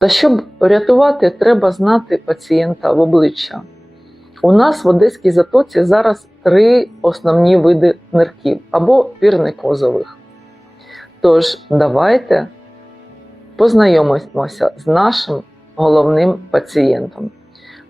Та щоб рятувати, треба знати пацієнта в обличчя. У нас в Одеській затоці зараз три основні види нирків або пірникозових. Тож давайте познайомимося з нашим головним пацієнтом.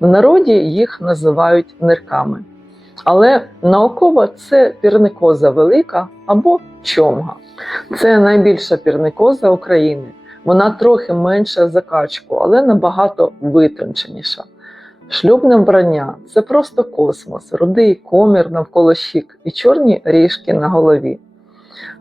В народі їх називають нирками, але науково це пірникоза велика або чомга. Це найбільша пірникоза України. Вона трохи менша за качку, але набагато витонченіша. Шлюбне вбрання це просто космос, рудий комір навколо щік і чорні ріжки на голові.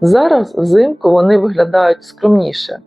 Зараз взимку вони виглядають скромніше: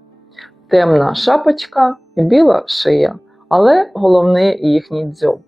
темна шапочка і біла шия, але головне їхній дзьоб.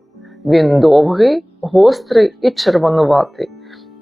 Він довгий, гострий і червонуватий.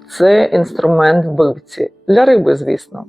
Це інструмент вбивці для риби, звісно.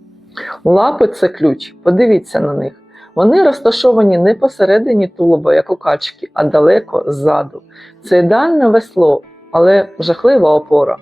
Лапи це ключ, подивіться на них. Вони розташовані не посередині тулуба, як у качки, а далеко ззаду. Це ідеальне весло, але жахлива опора.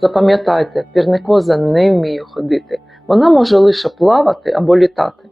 Запам'ятайте, пірникоза не вміє ходити. Вона може лише плавати або літати.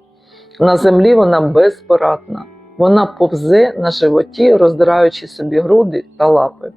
На землі вона безпорадна. Вона повзе на животі, роздираючи собі груди та лапи.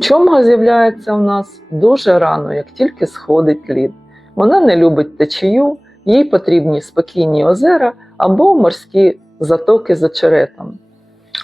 Чомга з'являється у нас дуже рано, як тільки сходить лід. Вона не любить течію, їй потрібні спокійні озера або морські затоки з очеретом.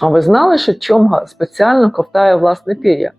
А ви знали, що чомга спеціально ковтає власне пір'я?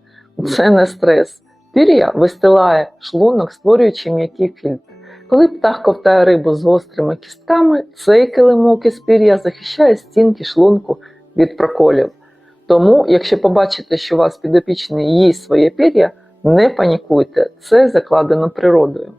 Це не стрес. Пір'я вистилає шлунок, створюючи м'який фільтр. Коли птах ковтає рибу з гострими кістками, цей килимок із пір'я захищає стінки шлунку від проколів. Тому, якщо побачите, що у вас підопічний їсть своє пір'я, не панікуйте, це закладено природою.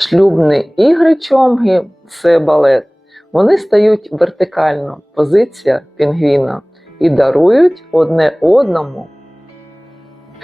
Шлюбні ігри чомги це балет. Вони стають вертикально, позиція пінгвіна, і дарують одне одному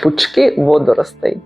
пучки водоростей.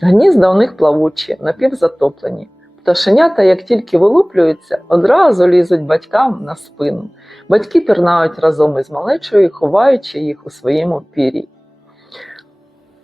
Гнізда у них плавучі, напівзатоплені. Пташенята, як тільки вилуплюються, одразу лізуть батькам на спину. Батьки пірнають разом із малечою, ховаючи їх у своєму пір'ї.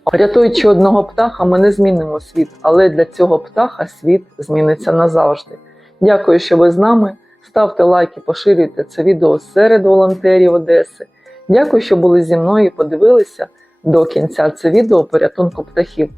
Рятуючи одного птаха, ми не змінимо світ, але для цього птаха світ зміниться назавжди. Дякую, що ви з нами. Ставте лайки, поширюйте це відео серед волонтерів Одеси. Дякую, що були зі мною і подивилися до кінця це відео порятунку птахів.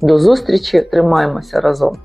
До зустрічі, тримаємося разом!